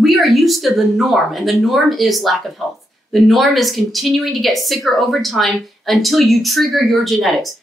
we are used to the norm, and the norm is lack of health. The norm is continuing to get sicker over time until you trigger your genetics.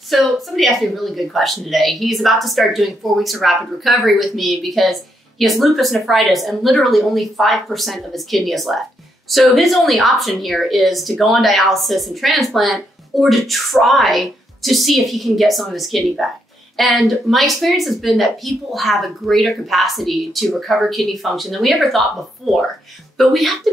So somebody asked me a really good question today. He's about to start doing four weeks of rapid recovery with me because he has lupus nephritis and literally only 5% of his kidney is left. So his only option here is to go on dialysis and transplant or to try to see if he can get some of his kidney back. And my experience has been that people have a greater capacity to recover kidney function than we ever thought before. But we have to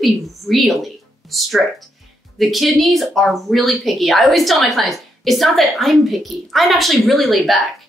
be really strict. The kidneys are really picky. I always tell my clients, it's not that I'm picky. I'm actually really laid back.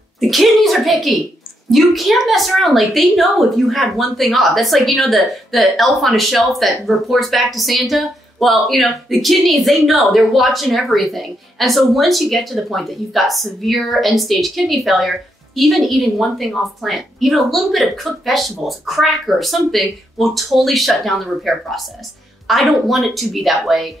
The kidneys are picky you can't mess around. Like they know if you had one thing off. That's like, you know, the, the elf on a shelf that reports back to Santa. Well, you know, the kidneys, they know, they're watching everything. And so once you get to the point that you've got severe end stage kidney failure, even eating one thing off plant, even a little bit of cooked vegetables, a cracker or something will totally shut down the repair process. I don't want it to be that way.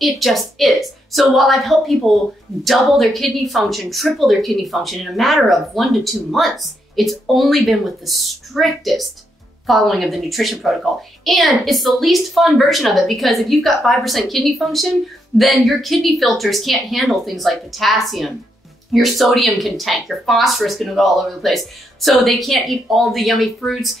It just is. So while I've helped people double their kidney function, triple their kidney function in a matter of one to two months, it's only been with the strictest following of the nutrition protocol. And it's the least fun version of it because if you've got 5% kidney function, then your kidney filters can't handle things like potassium. Your sodium can tank, your phosphorus can go all over the place. So they can't eat all the yummy fruits.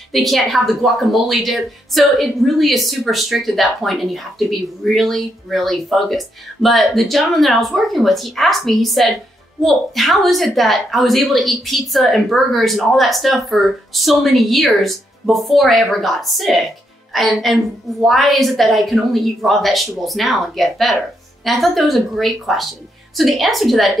They can't have the guacamole dip. So it really is super strict at that point and you have to be really, really focused. But the gentleman that I was working with, he asked me, he said, well, how is it that I was able to eat pizza and burgers and all that stuff for so many years before I ever got sick? And, and why is it that I can only eat raw vegetables now and get better? And I thought that was a great question. So the answer to that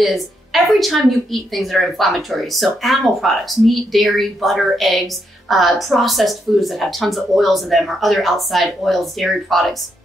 is every time you eat things that are inflammatory, so animal products, meat, dairy, butter, eggs, uh, processed foods that have tons of oils in them or other outside oils, dairy products,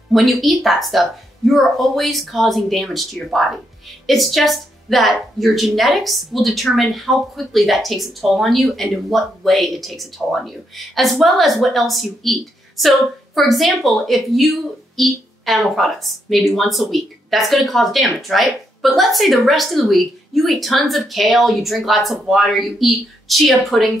when you eat that stuff, you are always causing damage to your body. It's just that your genetics will determine how quickly that takes a toll on you and in what way it takes a toll on you, as well as what else you eat. So, for example, if you eat animal products maybe once a week, that's going to cause damage, right? But let's say the rest of the week you eat tons of kale, you drink lots of water, you eat chia pudding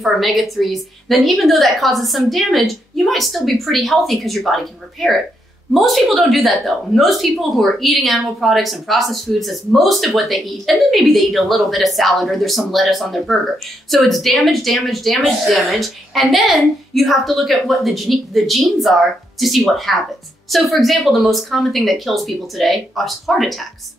for omega 3s, then even though that causes some damage, you might still be pretty healthy because your body can repair it. Most people don't do that though. Most people who are eating animal products and processed foods, that's most of what they eat. And then maybe they eat a little bit of salad or there's some lettuce on their burger. So it's damage, damage, damage, damage. And then you have to look at what the, gene the genes are to see what happens. So for example, the most common thing that kills people today are heart attacks.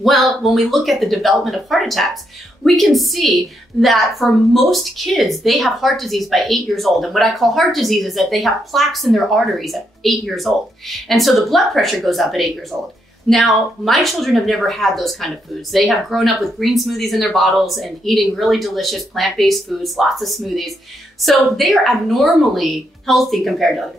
Well, when we look at the development of heart attacks, we can see that for most kids, they have heart disease by eight years old. And what I call heart disease is that they have plaques in their arteries at eight years old. And so the blood pressure goes up at eight years old. Now, my children have never had those kind of foods. They have grown up with green smoothies in their bottles and eating really delicious plant-based foods, lots of smoothies. So they are abnormally healthy compared to other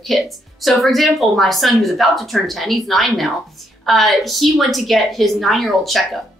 kids. So for example, my son who's about to turn 10, he's nine now, uh, he went to get his nine-year-old checkup.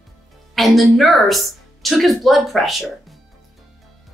And the nurse took his blood pressure.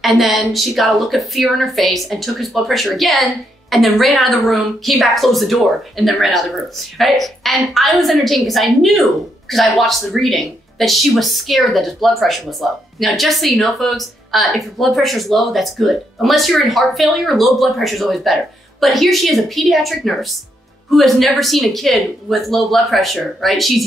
And then she got a look of fear on her face and took his blood pressure again and then ran out of the room, came back, closed the door, and then ran out of the room, right? And I was entertained because I knew, because I watched the reading, that she was scared that his blood pressure was low. Now, just so you know, folks, uh, if your blood pressure is low, that's good. Unless you're in heart failure, low blood pressure is always better. But here she is, a pediatric nurse, who has never seen a kid with low blood pressure, right? She's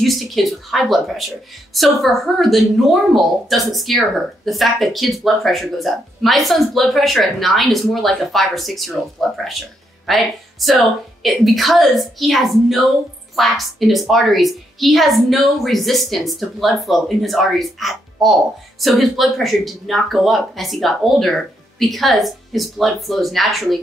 used to kids with high blood pressure. So for her, the normal doesn't scare her. The fact that kids' blood pressure goes up. My son's blood pressure at nine is more like a five or six year old's blood pressure, right? So it, because he has no plaques in his arteries, he has no resistance to blood flow in his arteries at all. So his blood pressure did not go up as he got older because his blood flows naturally,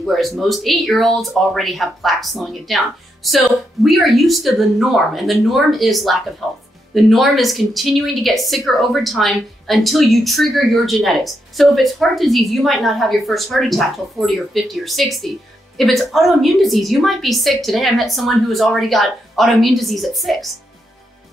whereas most eight year olds already have plaques slowing it down. So we are used to the norm, and the norm is lack of health. The norm is continuing to get sicker over time until you trigger your genetics. So if it's heart disease, you might not have your first heart attack till 40 or 50 or 60. If it's autoimmune disease, you might be sick today. I met someone who has already got autoimmune disease at six.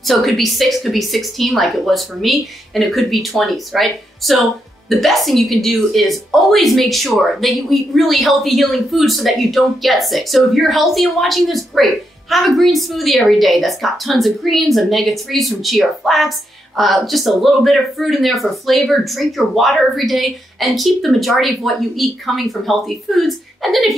So it could be six, could be 16 like it was for me, and it could be 20s, right? So the best thing you can do is always make sure that you eat really healthy, healing foods so that you don't get sick. So if you're healthy and watching this, great. have a green smoothie every day that's got tons of greens, omega-3s from chia or flax, uh, just a little bit of fruit in there for flavor. Drink your water every day and keep the majority of what you eat coming from healthy foods. And then if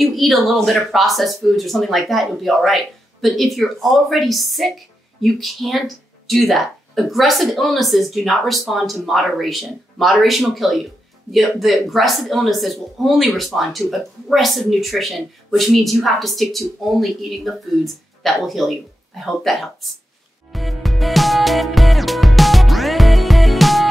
you eat a little bit of processed foods or something like that, you'll be all right. But if you're already sick, you can't do that. Aggressive illnesses do not respond to moderation. Moderation will kill you. The, aggressive illnesses will only respond to aggressive nutrition, which means you have to stick to only eating the foods that will heal you. I hope that helps.